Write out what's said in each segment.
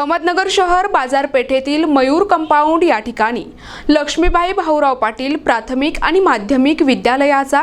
अहमदनगर शहर बाजारपेठेतील मयूर कंपाऊंड या ठिकाणी लक्ष्मीबाई भाऊराव पाटील प्राथमिक आणि माध्यमिक विद्यालयाचा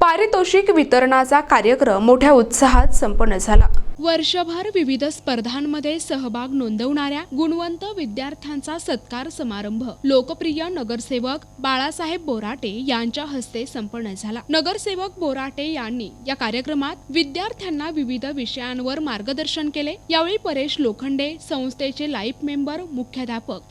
पारितोषिक वितरणाचा कार्यक्रम मोठ्या उत्साहात संपन्न झाला. वर्षभर विविध स्पर्धांमध्ये सहभाग नोंदवणाऱ्या गुणवंत विद्यार्थ्यांचा सत्कार समारंभ. लोकप्रिय नगरसेवक बाळासाहेब बोराटे यांच्या हस्ते संपन्न झाला. नगरसेवक बोराटे यांनी या कार्यक्रमात विद्यार्थ्यांना विविध विषयांवर मार्गदर्शन केले. यावेळी परेश लोखंडे संस्थेचे लाईफ मेंबर मुख्याध्यापक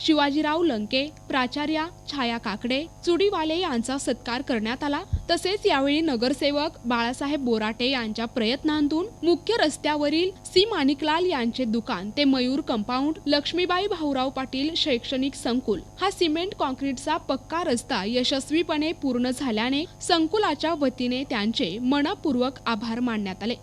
शिवाजीराव लंके प्राचार्या छाया काकडे चुडीवाले यांचा सत्कार करण्यात आला. तसेच यावेळी नगरसेवक बाळासाहेब बोराटे यांच्या प्रयत्नांतून मुख्य रस्त्यावरील सी माणिकलाल यांचे दुकान ते मयूर कंपाऊंड लक्ष्मीबाई भाऊराव पाटील शैक्षणिक संकुल हा सिमेंट कॉन्क्रीटचा पक्का रस्ता यशस्वीपणे पूर्ण झाल्याने संकुलाच्या वतीने त्यांचे मनपूर्वक आभार मानण्यात आले.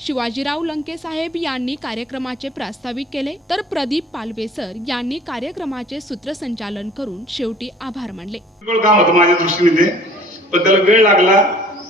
शिवाजीराव लंके साहेब यांनी कार्यक्रमाचे प्रास्ताविक केले. तर प्रदीप पालवे सर यांनी कार्यक्रमाचे सूत्रसंचालन करून शेवटी आभार मानले. काम होतं माझ्या दृष्टीने पण त्याला वेळ लागला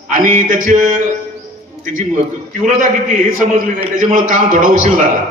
आणि त्याची त्याची तीव्रता किती हे समजली नाही. त्याच्यामुळे काम थोडा उशीर झाला.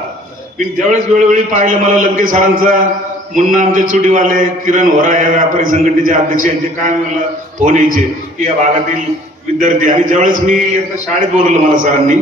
पण ज्यावेळेस वेळोवेळी पाहिलं मला लंके सरांचा मुन्ना आमचे चुडीवाले किरण होरा या व्यापारी संघटनेचे अध्यक्ष यांचे काय मला फोन यायचे की या भागातील विद्यार्थी. आणि ज्यावेळेस मी एकदा शाळेत बोलवलं मला सरांनी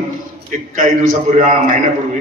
एक काही दिवसापूर्वी हा महिन्यापूर्वी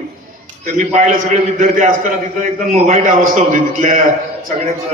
तर मी पाहिलं सगळे विद्यार्थी असताना तिथं एकदम वाईट अवस्था होती. तिथल्या सगळ्याच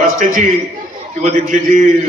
रस्त्याची किंवा तिथली जी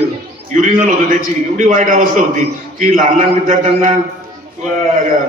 युरिनल होतं त्याची. एवढी वाईट अवस्था होती की लहान लहान विद्यार्थ्यांना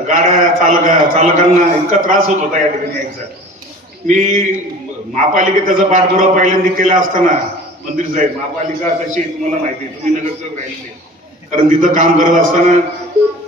गाड्या चालक चालकांना इतका त्रास होत होता या ठिकाणी यायचा. मी महापालिकेत त्याचा पाठपुरावा पहिल्यांदा केला असताना मंदिर साहेब महापालिका कशी आहे तुम्हाला माहिती आहे. तुम्ही नगरसेवक राहिले कारण तिथं काम करत असताना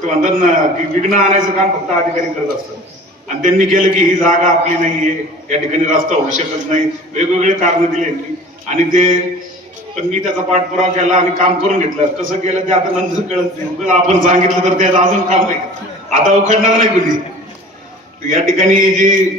ते म्हणतात ना की विघ्न आणायचं काम फक्त अधिकारी करत असतात. आणि त्यांनी केलं की ही जागा आपली नाहीये या ठिकाणी रस्ता होऊ शकत नाही. वेगवेगळे कारण दिले आणि ते पण मी त्याचा पाठपुरावा केला आणि काम करून घेतलं. कसं केलं ते आता नंतर कळत नाही. आपण सांगितलं तर त्याचं अजून काम आहे आता उखडणार नाही कुणी. या ठिकाणी जी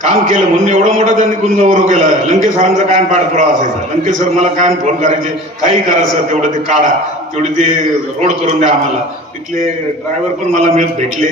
काम केलं म्हणून एवढं मोठं त्यांनी गुणगौरव केला. लंके सरांचा कायम पाठपुरावा असायचा. लंके सर मला कायम फोन करायचे काही करा सर तेवढं ते काढा. तेवढे ते रोड करून द्या आम्हाला. तिथले ड्रायव्हर पण मला मिळत भेटले.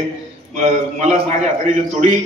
मला माझ्या हाताने जे थोडी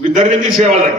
विद्यार्थ्यांची सेवा झाली.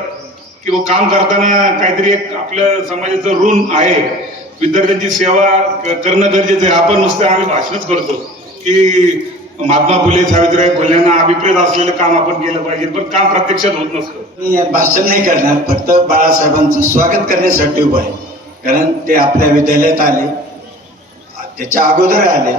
की काम करताना काहीतरी एक आपल्या समाजाचं ऋण आहे. विद्यार्थ्यांची सेवा क- करणं गरजेचं आहे. आपण नुसतं आम्ही भाषणच करतो की महात्मा फुले सावित्रीबाई फुल्यांना अभिप्रेत असलेलं काम आपण केलं पाहिजे. पण काम प्रत्यक्षात होत नसतं. मी भाषण नाही करणार फक्त बाळासाहेबांचं स्वागत करण्यासाठी उभं आहे. कारण ते आपल्या विद्यालयात आले. त्याच्या अगोदर आले.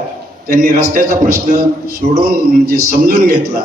त्यांनी रस्त्याचा प्रश्न सोडून म्हणजे समजून घेतला.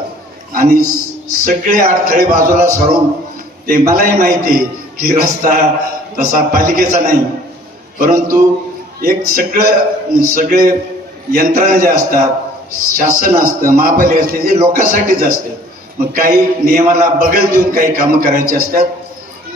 आणि सगळे अडथळे बाजूला सरून ते मलाही माहिती आहे की रस्ता तसा पालिकेचा नाही. परंतु एक सगळं सगळे यंत्रणा ज्या असतात शासन असतं महापालिका असते ते लोकांसाठीच असते. मग काही नियमाला बगल देऊन काही कामं करायची असतात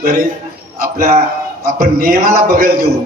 तरी आपल्या आपण नियमाला बगल देऊन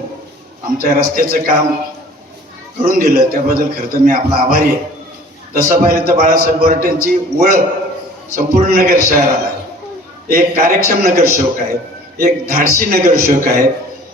आमच्या रस्त्याचं काम करून दिलं त्याबद्दल खरं तर मी आपला आभारी आहे. तसं पाहिलं तर बाळासाहेब बोराटेंची ओळख संपूर्ण नगर शहराला आहे. एक कार्यक्षम नगरसेवक आहेत एक धाडसी नगरसेवक आहेत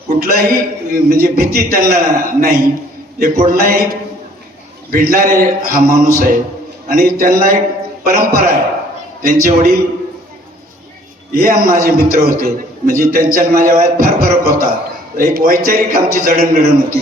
कुठलाही म्हणजे भीती त्यांना नाही. हे कोणालाही भिडणारे हा माणूस आहे. आणि त्यांना एक परंपरा आहे. त्यांचे वडील हे माझे मित्र होते. म्हणजे त्यांच्या माझ्या वयात फार फरक होता. एक वैचारिक आमची जडणघडण होती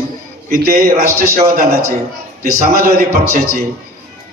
की ते राष्ट्रसेवा दलाचे ते समाजवादी पक्षाचे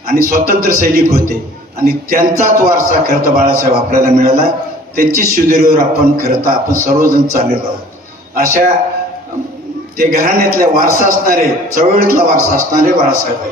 आणि स्वतंत्र सैनिक होते. आणि त्यांचाच वारसा खरं तर बाळासाहेब आपल्याला मिळाला. त्यांचीच सुदैवावर आपण खरं तर आपण सर्वजण चाललेलो आहोत. अशा ते घराण्यातल्या वारसा असणारे चळवळीतला वारसा असणारे बाळासाहेब आहे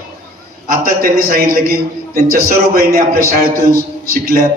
आता त्यांनी सांगितलं की त्यांच्या सर्व बहिणी आपल्या शाळेतून शिकल्यात.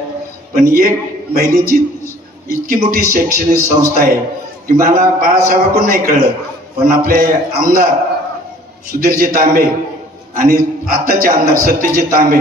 पण एक बहिणीची इतकी मोठी शैक्षणिक संस्था आहे की मला बाळासाहेबाकडून नाही कळलं. पण आपले आमदार सुधीरजी तांबे आणि आत्ताचे आमदार सत्यजित तांबे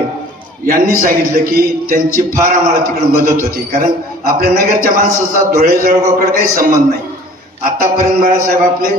यांनी सांगितलं की त्यांची फार आम्हाला तिकडे मदत होती. कारण आपल्या नगरच्या माणसाचा धुळे जळगावकडे काही संबंध नाही. आतापर्यंत बाळासाहेब आपले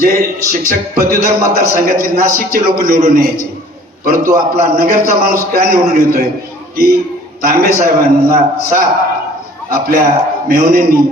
जे शिक्षक पदवीधर मतदारसंघातले नाशिकचे लोक निवडून यायचे. परंतु आपला नगरचा माणूस का निवडून येतोय? की तांबे साहेबांना साथ आपल्या मेहनेंनी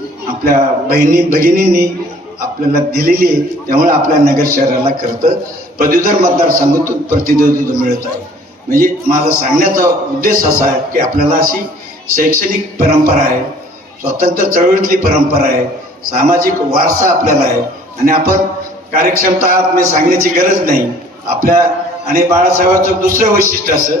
आपल्या बहिणी भगिनींनी आपल्याला दिलेली आहे. त्यामुळे आपल्या नगर शहराला खरं तर पदवीधर मतदारसंघातून प्रतिनिधित्व मिळत आहे. म्हणजे माझा सांगण्याचा उद्देश असा आहे की आपल्याला अशी शैक्षणिक परंपरा आहे. स्वातंत्र्य चळवळीतली परंपरा आहे सामाजिक वारसा आपल्याला आहे. आणि आपण कार्यक्षमता मी सांगण्याची गरज नाही. आपल्या आणि बाळासाहेबांचं दुसरं वैशिष्ट्य असं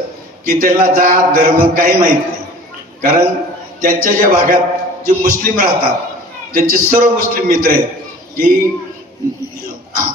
की त्यांना जात धर्म काही माहीत नाही. कारण त्यांच्या ज्या भागात जे मुस्लिम राहतात त्यांचे सर्व मुस्लिम मित्र आहेत की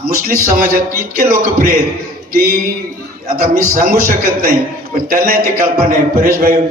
मुस्लिम समाजात इतके लोकप्रिय आहेत की आता मी सांगू शकत नाही पण त्यांनाही ते कल्पना आहे. परेशभाई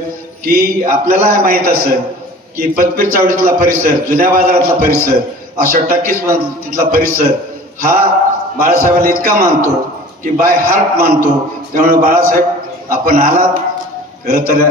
की आपल्याला माहीत असं की पतपीर चावडीतला परिसर जुन्या बाजारातला परिसर अशा टाकीस तिथला परिसर हा बाळासाहेबाला इतका मानतो की बाय हार्ट मानतो. त्यामुळे बाळासाहेब आपण आलात. खरं तर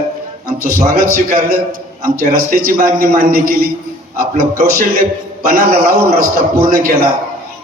आमचं स्वागत स्वीकारलं. आमच्या रस्त्याची मागणी मान्य केली. आपलं कौशल्य पणाला लावून रस्ता पूर्ण केला.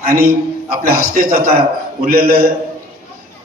आणि आपल्या हस्तेच आता उरलेलं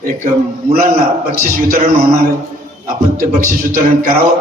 एक मुलांना बक्षीस वितरण होणार आहे. आपण ते बक्षीस वितरण करावं.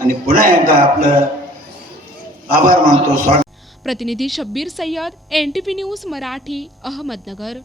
आणि पुन्हा एकदा आपलं आभार मानतो. स्वागत प्रतिनिधी शब्बीर सय्यद एनटीपी न्यूज मराठी अहमदनगर.